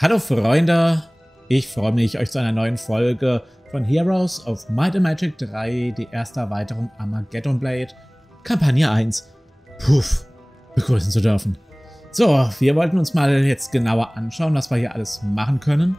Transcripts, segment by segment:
Hallo Freunde, ich freue mich, euch zu einer neuen Folge von Heroes of Might and Magic 3, die erste Erweiterung Armageddon Blade, Kampagne 1, puff, begrüßen zu dürfen. So, wir wollten uns mal jetzt genauer anschauen, was wir hier alles machen können.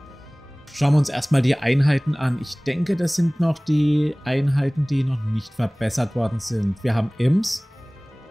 Schauen wir uns erstmal die Einheiten an. Ich denke, das sind noch die Einheiten, die noch nicht verbessert worden sind. Wir haben Imps,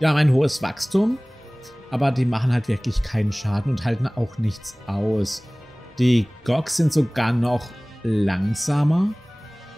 die haben ein hohes Wachstum, aber die machen halt wirklich keinen Schaden und halten auch nichts aus. Die Gogs sind sogar noch langsamer.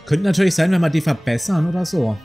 Könnte natürlich sein, wenn wir die verbessern oder so.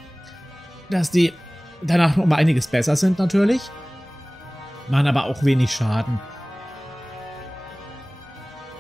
Dass die danach noch mal einiges besser sind natürlich. Machen aber auch wenig Schaden.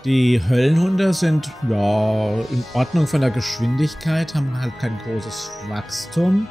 Die Höllenhunde sind ja in Ordnung von der Geschwindigkeit, haben halt kein großes Wachstum.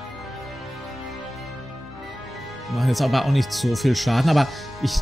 Machen jetzt aber auch nicht so viel Schaden, aber ich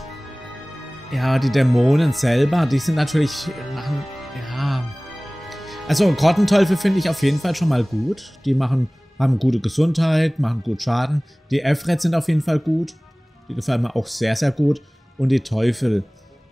ja, die Dämonen selber, die sind natürlich, machen, ja. Also Grottenteufel finde ich auf jeden Fall schon mal gut. Die machen, haben gute Gesundheit, machen gut Schaden. Die Efred sind auf jeden Fall gut. Die gefallen mir auch sehr, sehr gut. Und die Teufel.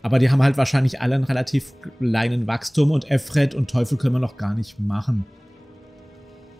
Aber die haben halt wahrscheinlich alle einen relativ kleinen Wachstum und Efred und Teufel können wir noch gar nicht machen.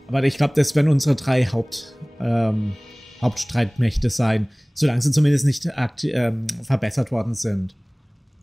Aber ich glaube, das werden unsere drei Haupt, ähm, Hauptstreitmächte sein, solange sie zumindest nicht ähm, verbessert worden sind.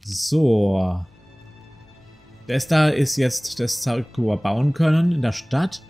So. Das da ist jetzt das wir bauen können in der Stadt.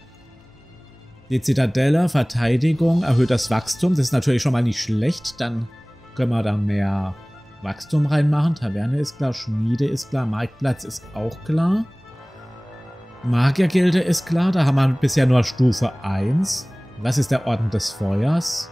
Die Zitadelle, Verteidigung, erhöht das Wachstum. Das ist natürlich schon mal nicht schlecht. Dann können wir da mehr Wachstum reinmachen. Taverne ist klar, Schmiede ist klar, Marktplatz ist auch klar. Magiergilde ist klar, da haben wir bisher nur Stufe 1. Was ist der Orden des Feuers?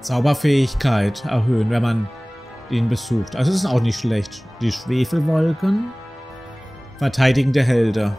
Zauberfähigkeit erhöhen, wenn man ihn besucht. Also das ist auch nicht schlecht. Die Schwefelwolken. Verteidigende Helden.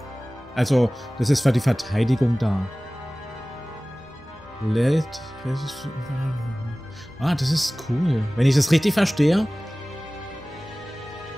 Also, das ist für die Verteidigung da. Ah, das ist cool. Wenn ich das richtig verstehe,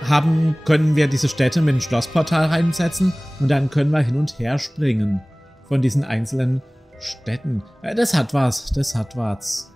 haben, können wir diese Städte mit dem Schlossportal reinsetzen und dann können wir hin und her springen von diesen einzelnen Städten. Das hat was, das hat was.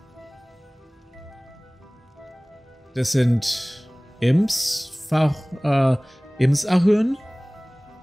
Das sind Imps, äh, Imps erhöhen.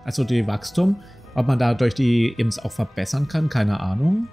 Also die Wachstum. Ob man dadurch die Imps auch verbessern kann, keine Ahnung.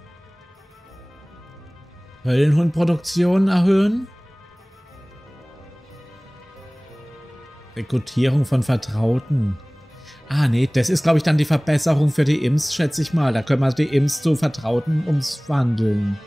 Höllenhundproduktion erhöhen. Rekrutierung von Vertrauten. Ah, nee, das ist, glaube ich, dann die Verbesserung für die Imps, schätze ich mal. Da können wir die Imps zu Vertrauten umwandeln.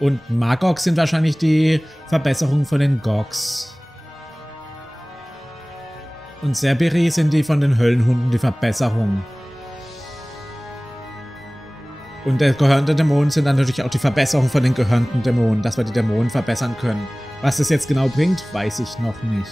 Und Magog sind wahrscheinlich die Verbesserungen von den Gogs. Und Cerberi sind die von den Höllenhunden die Verbesserungen. Und der gehörnte Dämon sind dann natürlich auch die Verbesserungen von den gehörnten Dämonen, dass wir die Dämonen verbessern können. Was das jetzt genau bringt, weiß ich noch nicht.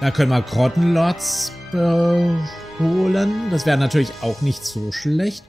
Da können wir Grottenlords holen. Das wäre natürlich auch nicht so schlecht.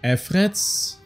Efreds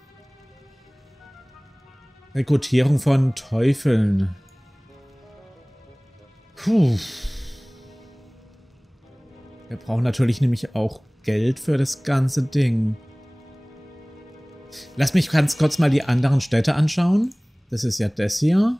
Rekrutierung von Teufeln. Puh. Wir brauchen natürlich nämlich auch Geld für das ganze Ding. Lass mich ganz kurz mal die anderen Städte anschauen. Das ist ja das hier.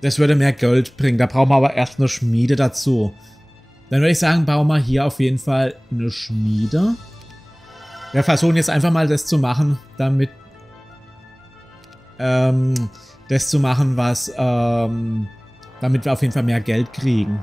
Das würde mehr Geld bringen. Da brauchen wir aber erst eine Schmiede dazu. Dann würde ich sagen, bauen wir hier auf jeden Fall eine Schmiede. Wir versuchen jetzt einfach mal das zu machen, damit ähm, das zu machen, was ähm, damit wir auf jeden Fall mehr Geld kriegen.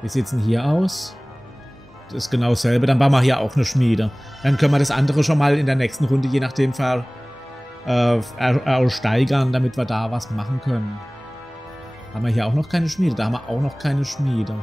Wie sieht denn hier aus? Das ist genau dasselbe. Dann bauen wir hier auch eine Schmiede. Dann können wir das andere schon mal in der nächsten Runde, je nachdem, ver, äh, steigern, damit wir da was machen können. Haben wir hier auch noch keine Schmiede? Da haben wir auch noch keine Schmiede.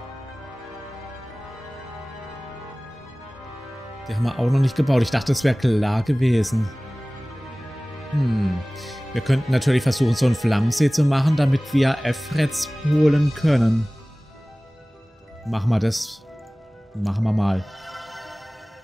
Die haben wir auch noch nicht gebaut. Ich dachte, das wäre klar gewesen. Hm. Wir könnten natürlich versuchen, so einen Flammsee zu machen, damit wir Efrets holen können. Machen wir das. Machen wir mal.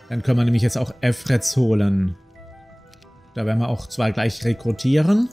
Dann können wir nämlich jetzt auch Efrets holen. Da werden wir auch zwei gleich rekrutieren.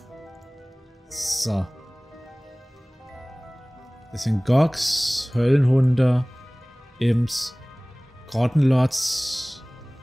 So. Das sind Gogs, Höllenhunde, Imps, Grottenlords,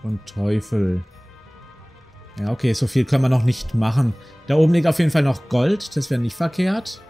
und Teufel. Ja, okay, so viel können wir noch nicht machen. Da oben liegt auf jeden Fall noch Gold. Das wäre nicht verkehrt.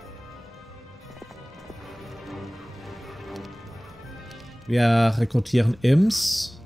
Wir rekrutieren Imps.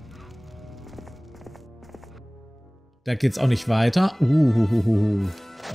Da geht's auch nicht weiter. Uh,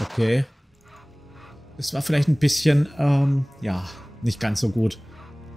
okay. Das war vielleicht ein bisschen, ähm, ja, nicht ganz so gut.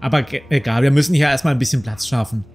Aber egal, wir müssen hier erstmal ein bisschen Platz schaffen.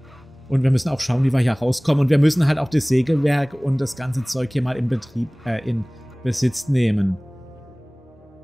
Und wir müssen auch schauen, wie wir hier rauskommen. Und wir müssen halt auch das Sägewerk und das ganze Zeug hier mal in Betrieb, äh, in Besitz nehmen.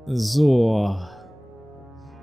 So.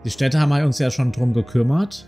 Die Städte haben wir uns ja schon drum gekümmert.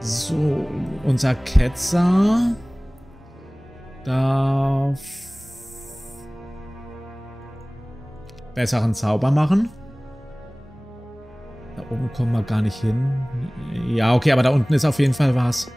So, unser Ketzer darf besseren Zauber machen. Da oben kommen wir gar nicht hin. Ja, okay, aber da unten ist auf jeden Fall was.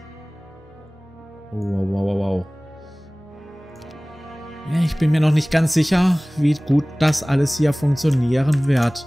Oh, wow, wow, wow, wow. Ja, ich bin mir noch nicht ganz sicher, wie gut das alles hier funktionieren wird.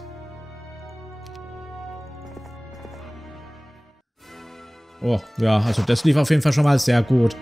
Oh, ja, also das lief auf jeden Fall schon mal sehr gut.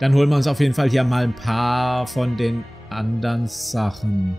Dann holen wir uns auf jeden Fall hier mal ein paar von den anderen Sachen.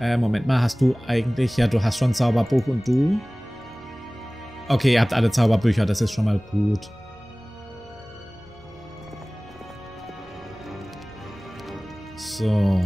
Äh, Moment mal, hast du eigentlich... Ja, du hast schon Zauberbuch und du? Okay, ihr habt alle Zauberbücher, das ist schon mal gut. So.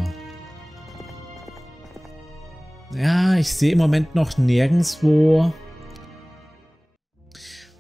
Ja, ich sehe im Moment noch nirgendwo,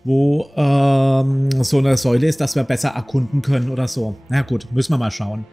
wo ähm, so eine Säule ist, dass wir besser erkunden können oder so. Na gut, müssen wir mal schauen.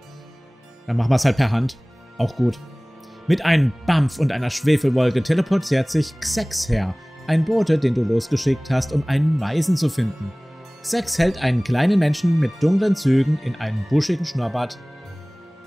Dann machen wir es halt per Hand. Auch gut. Mit einem Bampf und einer Schwefelwolke teleportiert sich Xex her, ein Bote, den du losgeschickt hast, um einen Weisen zu finden. Sex hält einen kleinen Menschen mit dunklen Zügen in einem buschigen Schnurrbart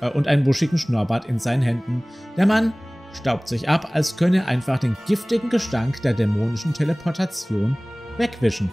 äh, und einen buschigen Schnurrbart in seinen Händen. Der Mann staubt sich ab, als könne er einfach den giftigen Gestank der dämonischen Teleportation wegwischen.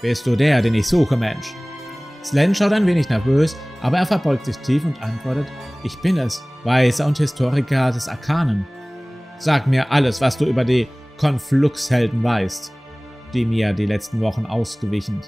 Bist du der, den ich suche, Mensch? Slen schaut ein wenig nervös, aber er verbeugt sich tief und antwortet, ich bin es, Weiser und Historiker des Arkanen. Sag mir alles, was du über die Konfluxhelden weißt, die mir die letzten Wochen ausgewichen.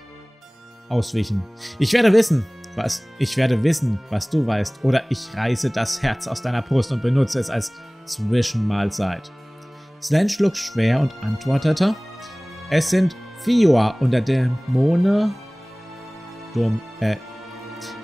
Auswichen. Ich werde wissen, was ich werde wissen, was du weißt, oder ich reiße das Herz aus deiner Brust und benutze es als Zwischenmahlzeit. Slan schlug schwer und antwortete, es sind Fior und der Dämone Dom, äh,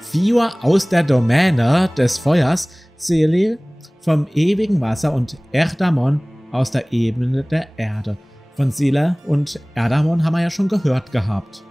Fior aus der Domäne des Feuers, Celi vom ewigen Wasser und Erdamon aus der Ebene der Erde. Von Sela und Erdamon haben wir ja schon gehört gehabt.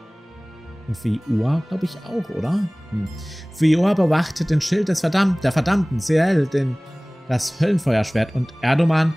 Und Fior, glaube ich, auch, oder? Hm. Fior bewachte den Schild des Verdamm der Verdammten, Seel, den, das Höllenfeuerschwert und Erdoman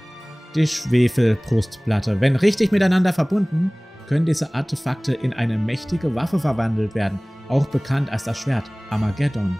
die Schwefelbrustplatte. Wenn richtig miteinander verbunden, können diese Artefakte in eine mächtige Waffe verwandelt werden, auch bekannt als das Schwert Armageddon.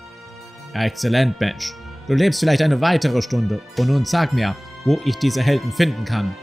Exzellent, Mensch. Du lebst vielleicht eine weitere Stunde und nun sag mir, wo ich diese Helden finden kann.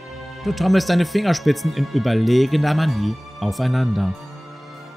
Du trommelst deine Fingerspitzen in überlegener Manie aufeinander.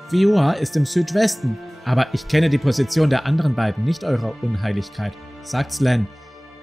Viua ist im Südwesten, aber ich kenne die Position der anderen beiden, nicht eurer Unheiligkeit, sagt Slen.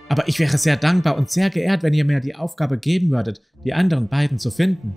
Aber ich wäre sehr dankbar und sehr geehrt, wenn ihr mir die Aufgabe geben würdet, die anderen beiden zu finden.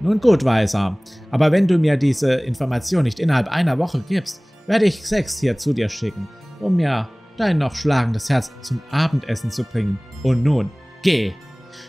Nun gut, Weiser, aber wenn du mir diese Information nicht innerhalb einer Woche gibst, werde ich Sex hier zu dir schicken, um mir dein noch schlagendes Herz zum Abendessen zu bringen. Und nun, geh!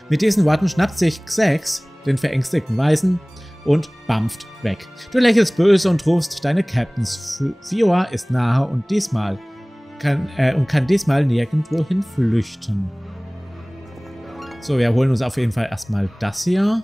Mit diesen Worten schnappt sich Xex den verängstigten Weisen und bampft weg. Du lächelst böse und rufst deine Captains. Fiora ist nahe und diesmal kann, äh, und kann diesmal nirgendwohin flüchten. So, wir holen uns auf jeden Fall erstmal das hier.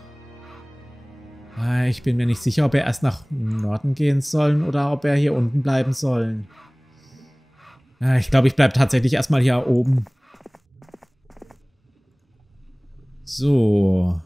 Ah, ich bin mir nicht sicher, ob er erst nach Norden gehen soll oder ob er hier unten bleiben soll. Ah, ich glaube, ich bleibe tatsächlich erstmal hier oben. So.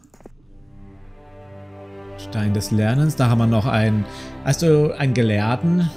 Stein des Lernens. Da haben wir noch einen, also einen Gelehrten.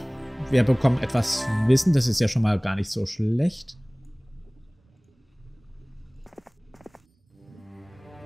Wir bekommen etwas Wissen. Das ist ja schon mal gar nicht so schlecht.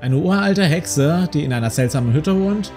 Eine uralte Hexe, die in einer seltsamen Hütte wohnt,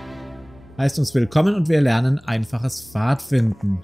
heißt uns willkommen und wir lernen einfaches Pfadfinden.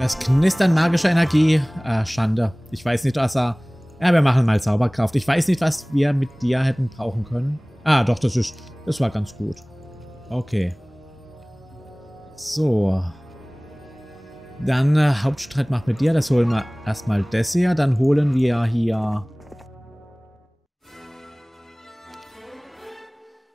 Das Knistern magischer Energie. Ah, Schande. Ich weiß nicht, was er... Ja, wir machen mal Zauberkraft. Ich weiß nicht, was wir mit dir hätten brauchen können. Ah, doch, das ist... Das war ganz gut. Okay. So. Dann äh, Hauptstreit macht mit dir. Das holen wir erstmal das hier. Dann holen wir hier...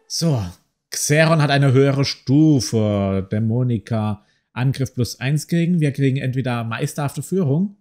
So. Xeron hat eine höhere Stufe. Dämonika. Angriff plus 1 kriegen. Wir kriegen entweder meisterhafte Führung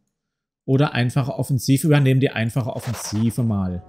oder einfache Offensive. Wir nehmen die einfache Offensive mal.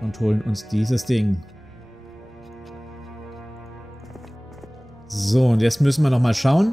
Und holen uns dieses Ding. So, und jetzt müssen wir nochmal schauen,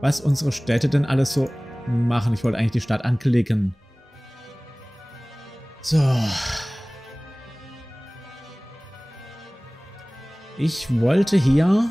was unsere Städte denn alles so machen. Ich wollte eigentlich die Stadt anklicken. So. Ich wollte hier...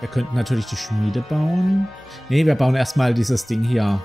Wir könnten natürlich die Schmiede bauen. Ne, wir bauen erstmal dieses Ding hier.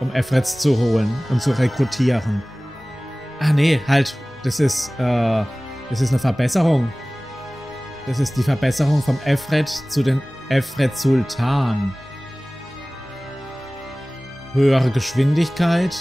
Um Efrets zu holen und zu rekrutieren. Ah, nee, halt. Das ist, äh, das ist eine Verbesserung. Das ist die Verbesserung vom Efred zu den Efred Sultan. Höhere Geschwindigkeit.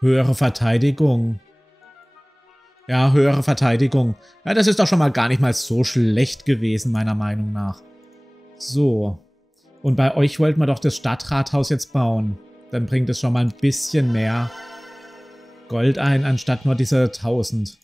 Höhere Verteidigung. Ja, höhere Verteidigung. Ja, das ist doch schon mal gar nicht mal so schlecht gewesen, meiner Meinung nach. So. Und bei euch wollten wir doch das Stadtrathaus jetzt bauen. Dann bringt es schon mal ein bisschen mehr Gold ein, anstatt nur diese 1000.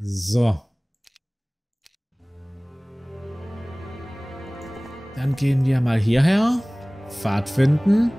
So. Dann gehen wir mal hierher. Pfad finden.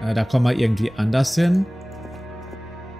Äh, da kommen wir irgendwie anders hin.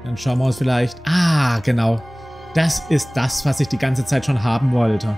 Dann schauen wir uns vielleicht... Ah, genau. Das ist das, was ich die ganze Zeit schon haben wollte.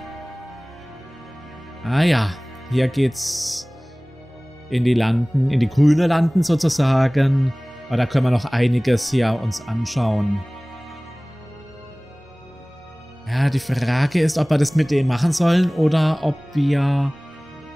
Ah ja, hier geht's in die Landen, in die grüne Landen sozusagen. Aber da können wir noch einiges hier uns anschauen. Ja, die Frage ist, ob wir das mit dem machen sollen oder ob wir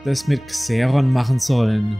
das mit Xeron machen sollen.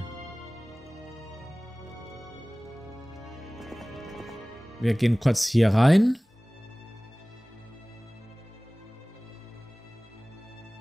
Wir gehen kurz hier rein.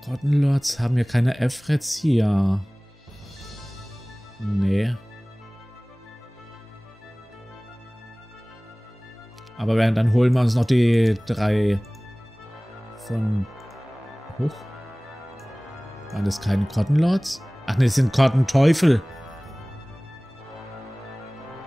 Roddenlords haben wir keine F-Reds hier. Nee. Aber dann holen wir uns noch die drei von... Huch. Waren das keine Cottonlords? Ach ne, das sind Cotton Teufel.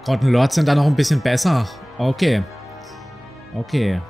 Cotton Lords sind da noch ein bisschen besser. Okay. Okay.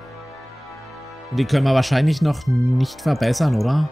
Und die können wir wahrscheinlich noch nicht verbessern, oder?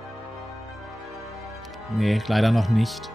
Nee, leider noch nicht.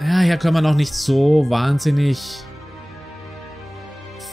Ja, hier können wir noch nicht so wahnsinnig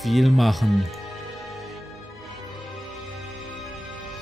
viel machen.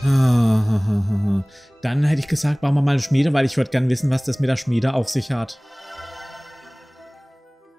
Dann hätte ich gesagt, bauen wir mal eine Schmiede, weil ich würde gerne wissen, was das mit der Schmiede auf sich hat.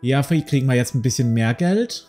Ja, kriegen wir jetzt ein bisschen mehr Geld.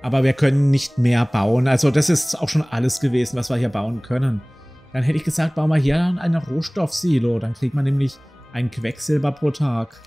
Aber wir können nicht mehr bauen. Also das ist auch schon alles gewesen, was wir hier bauen können. Dann hätte ich gesagt, bauen wir hier eine Rohstoffsilo. Dann kriegt man nämlich ein Quecksilber pro Tag.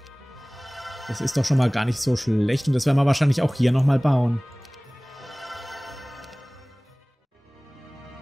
Das ist doch schon mal gar nicht so schlecht. Und das werden wir wahrscheinlich auch hier nochmal bauen.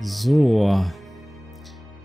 So.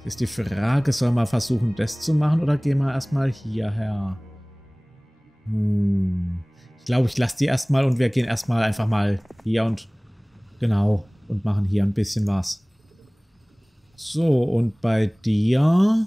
Ist die Frage, sollen wir versuchen, das zu machen oder gehen wir erstmal hierher? Hm. Ich glaube, ich lasse die erstmal und wir gehen erstmal einfach mal hier und genau und machen hier ein bisschen was. So, und bei dir...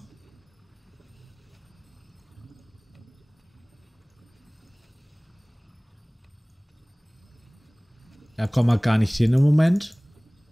Da kommen wir gar nicht hin im Moment.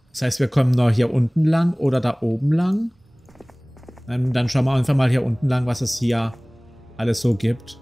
Das heißt, wir kommen noch hier unten lang oder da oben lang. Dann, dann schauen wir einfach mal hier unten lang, was es hier alles so gibt.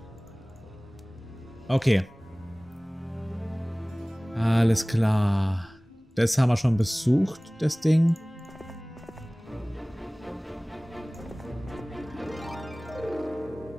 Okay. Alles klar. Das haben wir schon besucht, das Ding.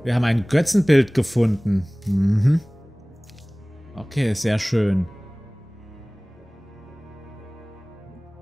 Wir haben ein Götzenbild gefunden. Mhm. Okay, sehr schön.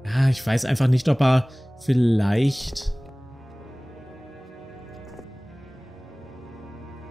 Ja, ich weiß einfach nicht, ob er vielleicht...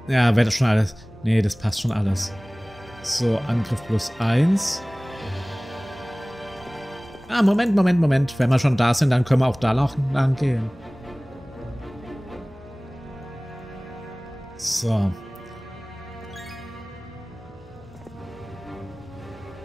Ja, wäre das schon alles... Nee, das passt schon alles. So, Angriff plus 1. Ah, Moment, Moment, Moment. Wenn wir schon da sind, dann können wir auch da noch lang gehen. So.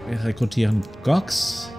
Wir rekrutieren Gox.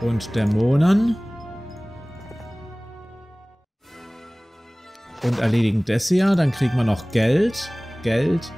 Und Dämonen. Und erledigen hier. Dann kriegen wir noch Geld. Geld.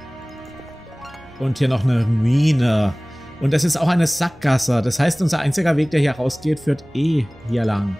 Und hier noch eine Mine. Und das ist auch eine Sackgasse. Das heißt, unser einziger Weg, der hier rausgeht, führt eh hier lang.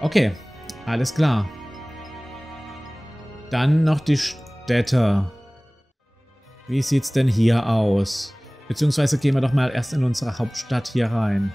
Okay, alles klar. Dann noch die Städte. Wie sieht's denn hier aus? Beziehungsweise gehen wir doch mal erst in unsere Hauptstadt hier rein.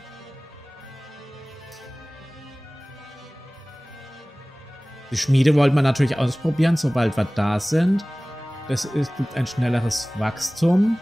Die Schmiede wollten wir natürlich ausprobieren, sobald wir da sind. Das ist, gibt ein schnelleres Wachstum.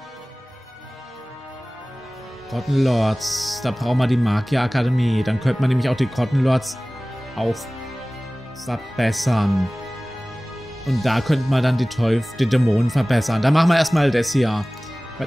Cotton Lords. Da brauchen wir die Magierakademie. Dann könnte man nämlich auch die Cotton Lords auf verbessern. Und da könnte man dann die Teufel, die Dämonen verbessern. Da machen wir erstmal das hier.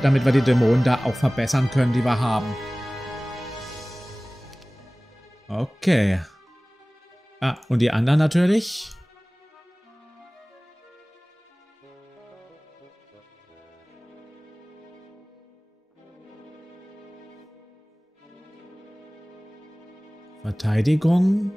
Damit wir die Dämonen da auch verbessern können, die wir haben. Okay. Ah, und die anderen natürlich. Verteidigung.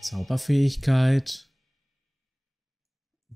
Zauberfähigkeit.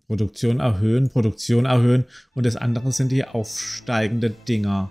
Produktion erhöhen, Produktion erhöhen. Und das andere sind die aufsteigende Dinger.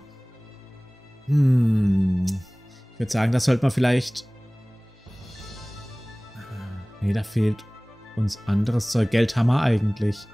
Hm. Ich würde sagen, das sollte man vielleicht Nee, da fehlt uns anderes Zeug. Geld haben wir eigentlich.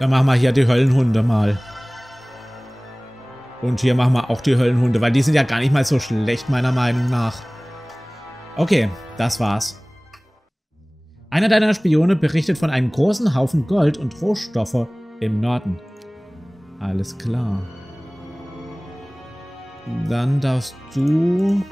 Dann machen wir hier die Höllenhunde mal. Und hier machen wir auch die Höllenhunde, weil die sind ja gar nicht mal so schlecht, meiner Meinung nach. Okay, das war's. Einer deiner Spione berichtet von einem großen Haufen Gold und Rohstoffe im Norden. Alles klar. Dann darfst du...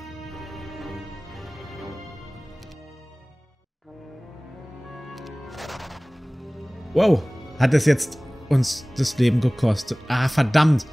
Wow, hat es jetzt uns das Leben gekostet. Ah, verdammt.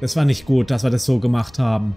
Das war nicht gut, dass wir das so gemacht haben.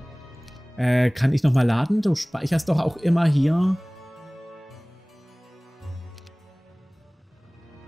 Äh, kann ich nochmal laden? Du speicherst doch auch immer hier.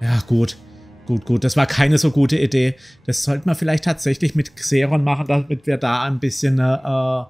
Ja, gut. Gut, gut. Das war keine so gute Idee. Das sollten wir vielleicht tatsächlich mit Xeron machen, damit wir da ein bisschen äh,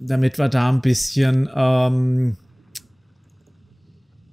damit wir da ein bisschen ähm,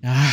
ja,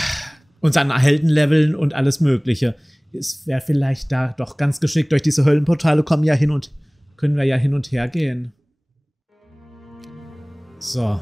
unseren Helden leveln und alles mögliche. Es wäre vielleicht da doch ganz geschickt. Durch diese Höllenportale kommen ja hin und können wir ja hin und her gehen. So.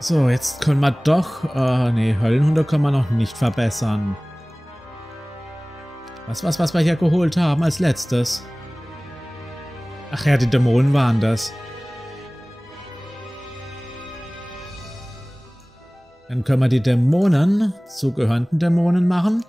So, jetzt können wir doch... Äh, nee, Höllenhunde können wir noch nicht verbessern. Was, was, was wir hier geholt haben als letztes? Ach ja, die Dämonen waren das. Dann können wir die Dämonen, zugehörenden Dämonen machen.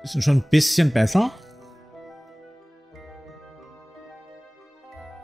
Die sind schon ein bisschen besser.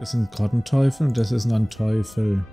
Das sind Grottenteufel und das ist noch ein Teufel.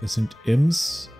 Das sind Imps.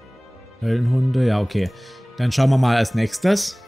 Höllenhunde. Ja, okay. Dann schauen wir mal als nächstes.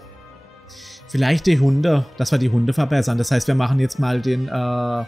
Vielleicht die Hunde, dass wir die Hunde verbessern. Das heißt, wir machen jetzt mal den, äh,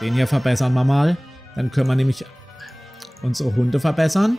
den hier verbessern wir mal. Dann können wir nämlich unsere Hunde verbessern.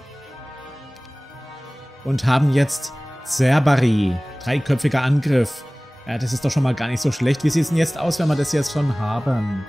Und haben jetzt Cerbari. Dreiköpfiger Angriff. Ja, das ist doch schon mal gar nicht so schlecht. Wie sieht es denn jetzt aus, wenn wir das jetzt schon haben?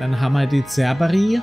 Dann haben wir die Cerbari.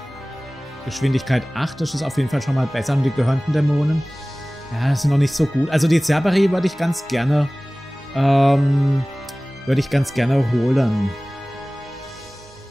Geschwindigkeit 8, das ist auf jeden Fall schon mal besser. Und die gehörnten Dämonen. Ja, das sind noch nicht so gut. Also die Cerbari würde ich ganz gerne, ähm, würde ich ganz gerne holen.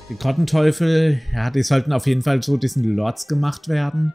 Die Grottenteufel, ja, die sollten auf jeden Fall so diesen Lords gemacht werden.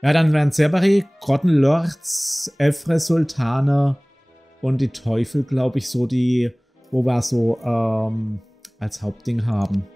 Ja, dann wären Cerbari, Grottenlords, Elfre Sultane und die Teufel, glaube ich, so die, wo wir so ähm, als Hauptding haben.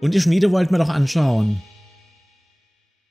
Und die Schmiede wollten wir doch anschauen.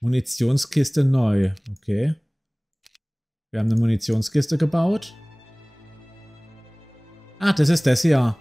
Munitionskiste neu. Okay. Wir haben eine Munitionskiste gebaut. Ah, das ist das hier.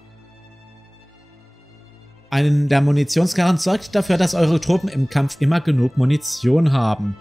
Einen der Munitionskarren sorgt dafür, dass eure Truppen im Kampf immer genug Munition haben.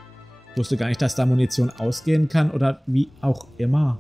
Ich wusste gar nicht, dass da Munition ausgehen kann oder wie auch immer.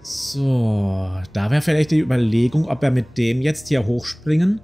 So, da wäre vielleicht die Überlegung, ob wir mit dem jetzt hier hochspringen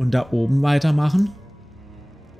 und da oben weitermachen.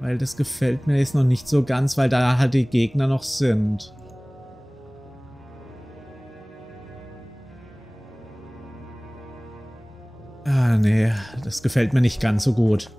Weil das gefällt mir jetzt noch nicht so ganz, weil da halt die Gegner noch sind. Ah, nee, das gefällt mir nicht ganz so gut.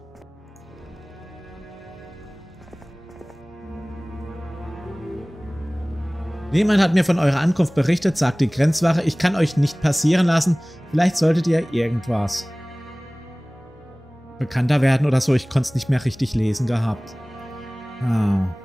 Niemand hat mir von eurer Ankunft berichtet, sagt die Grenzwache. Ich kann euch nicht passieren lassen. Vielleicht solltet ihr irgendwas bekannter werden oder so. Ich konnte es nicht mehr richtig lesen gehabt. Ah.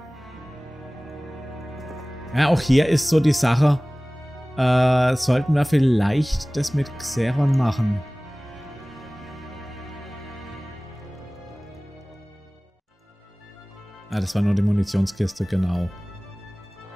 Ja, auch hier ist so die Sache. Äh, sollten wir vielleicht das mit Xeron machen. Ah, das war nur die Munitionskiste, genau.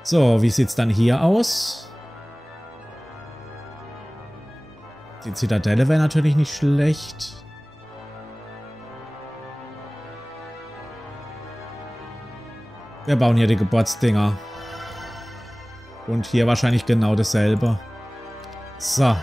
So, wie sieht es dann hier aus? Die Zitadelle wäre natürlich nicht schlecht. Wir bauen hier die Geburtsdinger. Und hier wahrscheinlich genau dasselbe. So.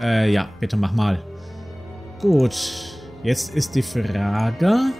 Äh, ja, bitte mach mal. Gut. Jetzt ist die Frage...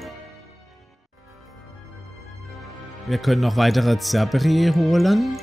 Wir können noch weitere Zerbri holen.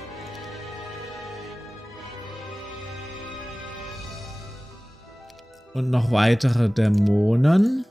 Und noch weitere Dämonen.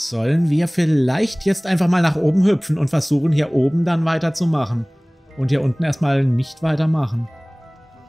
Sollen wir vielleicht jetzt einfach mal nach oben hüpfen und versuchen, hier oben dann weiterzumachen. Und hier unten erstmal nicht weitermachen.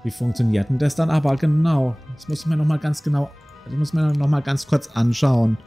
Wie funktioniert denn das dann aber genau? Das muss ich mir nochmal ganz genau... Das muss ich mir nochmal ganz kurz anschauen.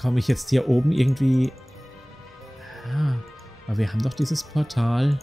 Komme ich jetzt hier oben irgendwie... Ah, aber wir haben doch dieses Portal.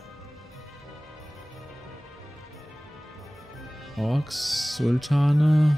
Orks, Sultane...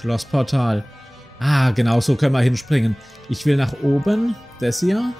Schlossportal. Ah, genau, so können wir hinspringen. Ich will nach oben. Das hier.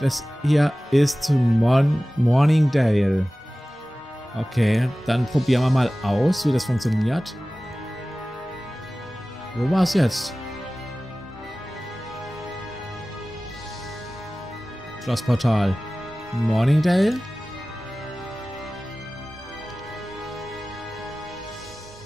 Das hier ist Mon Morningdale. Okay, dann probieren wir mal aus, wie das funktioniert. Wo war es jetzt? Schlossportal. Morningdale.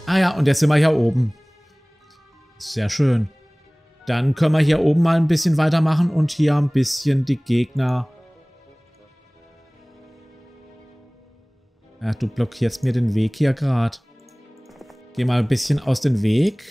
Ah ja, und jetzt sind wir hier oben. Sehr schön. Dann können wir hier oben mal ein bisschen weitermachen und hier ein bisschen die Gegner... Ja, du blockierst mir den Weg hier gerade. Geh mal ein bisschen aus dem Weg.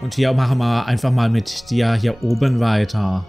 Und hier machen wir einfach mal mit dir hier oben weiter.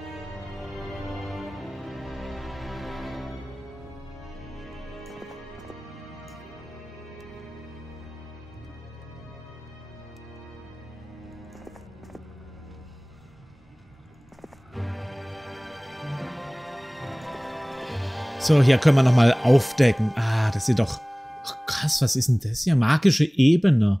So, hier können wir nochmal aufdecken. Ah, das sieht doch Ach krass, was ist denn das hier? Magische Ebene.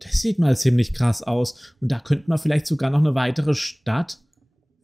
Das sieht mal ziemlich krass aus. Und da könnten wir vielleicht sogar noch eine weitere Stadt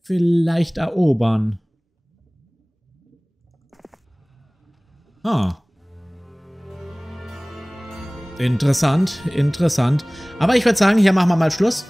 vielleicht erobern. Ah. Interessant, interessant. Aber ich würde sagen, hier machen wir mal Schluss.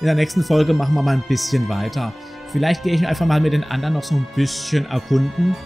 In der nächsten Folge machen wir mal ein bisschen weiter. Vielleicht gehe ich einfach mal mit den anderen noch so ein bisschen erkunden.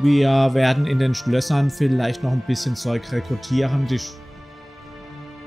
Wir werden in den Schlössern vielleicht noch ein bisschen Zeug rekrutieren, die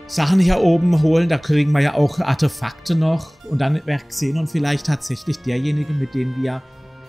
Sachen hier oben holen. Da kriegen wir ja auch Artefakte noch. Und dann wäre Xenon vielleicht tatsächlich derjenige, mit dem wir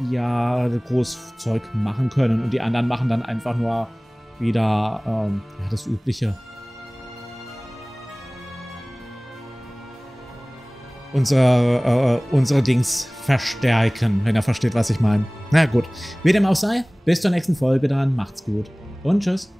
ja groß Zeug machen können. Und die anderen machen dann einfach nur wieder ähm, ja, das Übliche. Unsere, äh, unsere Dings verstärken, wenn er versteht, was ich meine. Na gut. Wie dem auch sei, bis zur nächsten Folge dann. Macht's gut und tschüss.